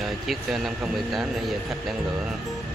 rồi chiếc ờ, 5018 nãy giờ khách đang lựa.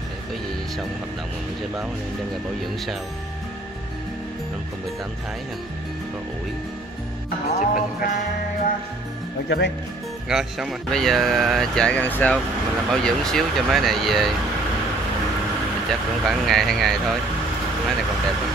Thì có gì xong hợp đồng mình sẽ báo nên đem ra bảo dưỡng sau. 5018 Thái ha có ủi. Để chụp hình cho khách. Rồi chụp đi. rồi xong rồi. Bây giờ ờ, chạy gần sau. Mình làm bảo dưỡng xíu cho máy này về. Chắc cũng khoảng ngày hai ngày thôi. Máy này còn đẹp lắm.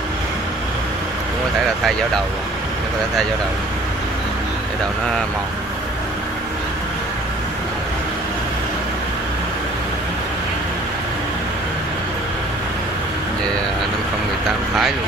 Cũng có thể là thay vỏ đầu. Nó có thể thay vỏ đầu. Để đầu nó mòn về 5018 Thái luôn.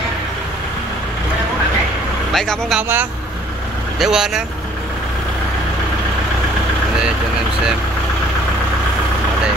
Bảy không không không á? Để quên á. Để cho anh em xem. Lên.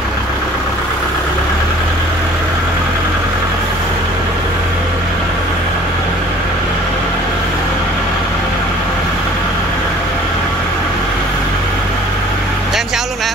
Em sao luôn nè?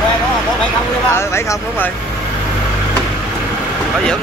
Quê đó là có 70 luôn không? Ờ bảy không đúng rồi Bảo dưỡng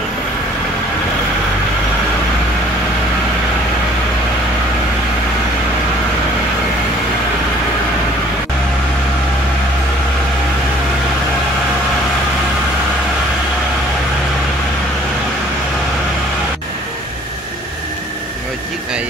Rồi chiếc này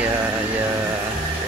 giờ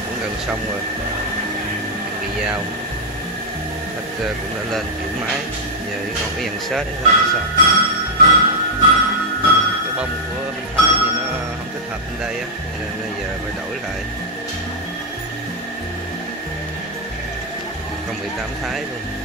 cũng gần xong rồi. Bị dao. Khách à, cũng đã lên kiểu máy giờ còn cái dàn xết để lên là xong bông của bên phải thì nó không thích hợp bên đây á nên bây giờ phải đổi lại. Con 18 thái luôn.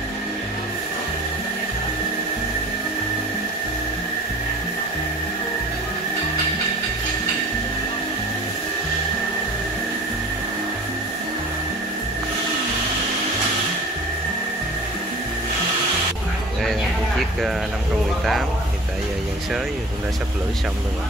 Chiếc ờ, 518 thì tại ờ, giờ dàn sới cũng đã sắp lưỡi xong luôn rồi.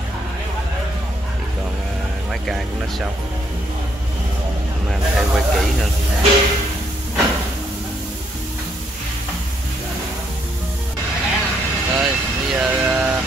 Thì còn ờ, máy cài cũng đã xong. Mà mình phải quay kỹ hơn. Rồi, bây giờ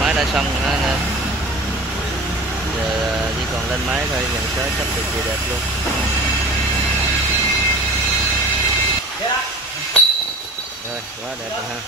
máy đã xong rồi ha giờ chỉ còn lên máy thôi dàn sới sắp được gì đẹp luôn. Rồi quá đẹp rồi ha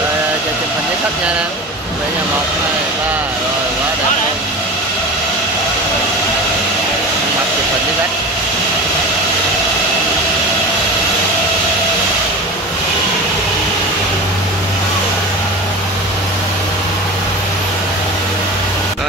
rồi cho chụp hình với khách nha em đây là một hai ba rồi quá đẹp luôn mặt chụp hình với khách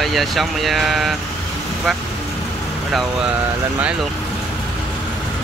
rồi giờ xong rồi nha bắt đầu ờ, lên máy luôn.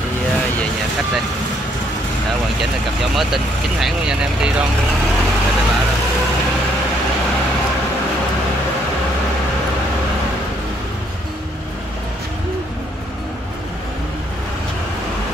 Đi ờ, về nhà khách đây. Đã hoàn chỉnh là cặp gió mới tinh chính hãng của anh em đi đoan luôn rồi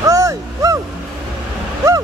ơi woo, woo.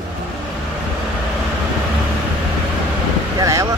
Cha lẹo á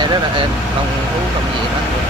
xe rất là êm không hú không gì hết luôn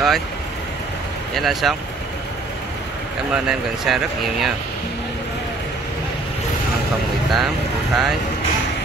rồi vậy là xong. Cảm ơn em gần xa rất nhiều nha. 2018 của Thái.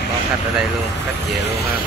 Có khách ở đây luôn, khách về luôn ha.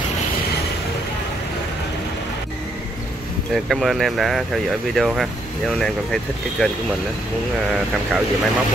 Cảm ơn em đã theo dõi video ha. Nếu anh em còn thấy thích cái kênh của mình đó muốn ờ, tham khảo về máy móc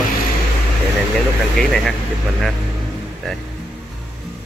thì anh em nhấn nút đăng ký này ha, giúp mình ha. Đây.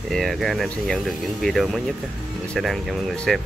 Thì ờ, các anh em sẽ nhận được những video mới nhất mình sẽ đăng cho mọi người xem.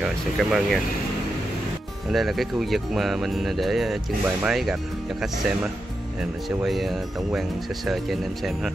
Rồi, xin cảm ơn nha đây là cái khu vực mà mình để ờ, trưng bày máy gạch cho khách xem á. Thì mình sẽ quay ờ, tổng quan sơ sơ cho anh em xem ha.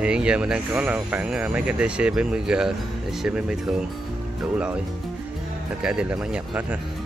Hiện giờ mình đang có là khoảng ờ, mấy cái DC 70G, DC 70 thường đủ loại. Tất cả đều là máy nhập hết ha.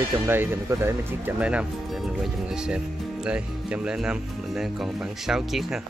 Xe phía trong đây thì mình có để mấy chiếc 105 để mình quay cho mọi người xem. Đây 105 mình đang còn khoảng 6 chiếc ha.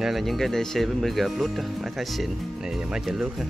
Đây là những cái DC với 10G Plus đó, máy thái xịn này máy chạy nước ha.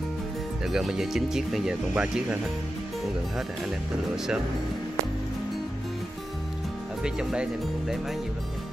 Từ gần bây giờ 9 chiếc bây giờ còn 3 chiếc thôi ha. Cũng gần hết rồi anh em tự lựa sớm. Ở phía trong đây thì mình cũng để máy nhiều lắm nha.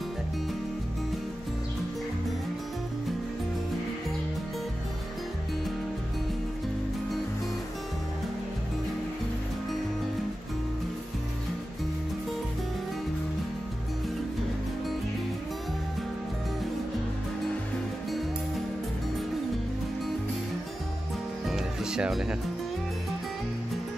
Sao Đây ha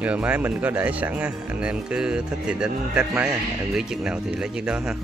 Giờ máy mình có để sẵn ha. anh em cứ thích thì đến test máy à, nghĩ chiếc nào thì lấy chiếc đó ha.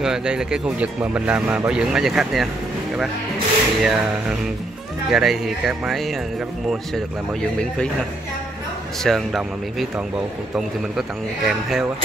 Rồi đây là cái khu vực mà mình làm à, bảo dưỡng máy cho khách nha các bác. Thì à, ra đây thì các máy à, các bác mua sẽ được làm bảo dưỡng miễn phí ha. Sơn đồng là miễn phí toàn bộ, phụ tùng thì mình có tặng kèm theo á.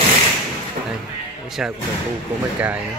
Đây, phía sau cũng là khu của máy cài nữa.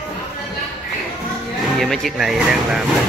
Như mấy chiếc này đang làm đây.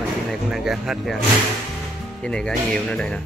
à, chiếc này cũng đang gãy hết ra. Chiếc này gãy nhiều nữa đây nè.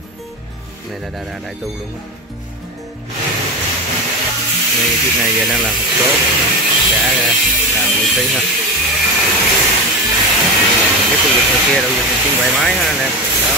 Này là đại, đại, đại tu luôn á. Đây chiếc này giờ đang làm một số đã ra làm miễn phí ha. Cái khu vực ngoài kia đâu dùng chiếc thoải máy ha anh em đó.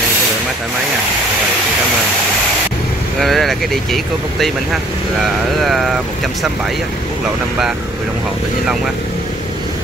Nên cái sẽ máy thoải mái nha. Rồi cảm ơn. Đây là cái địa chỉ của công ty mình ha. Là ở 167 quốc lộ 53 huyện Đồng Hồ tỉnh Vĩnh Long á.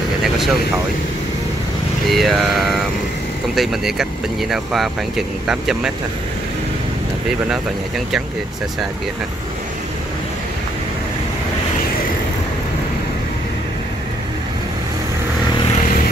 Thì đây có số điện thoại. Thì ờ, công ty mình thì cách bệnh viện đa khoa khoảng chừng 800 m thôi. Ở phía bên đó tòa nhà trắng trắng thì xa xa kia ha.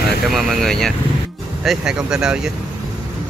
Rồi, cảm ơn mọi người nha. Ê, hai container chứ.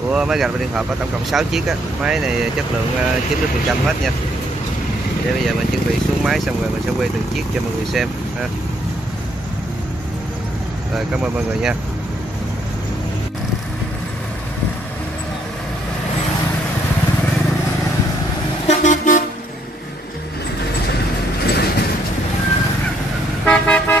Của máy gạch và điện thoại có tổng cộng 6 chiếc á. Máy này chất lượng ờ, 90 phần trăm hết nha để bây giờ mình chuẩn bị xuống máy xong rồi mình sẽ quay từng chiếc cho mọi người xem, ha. rồi, cảm ơn mọi người nha